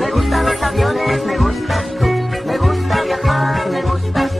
Me gustan los aviones, me gustas tú, me gusta viajar, me gustas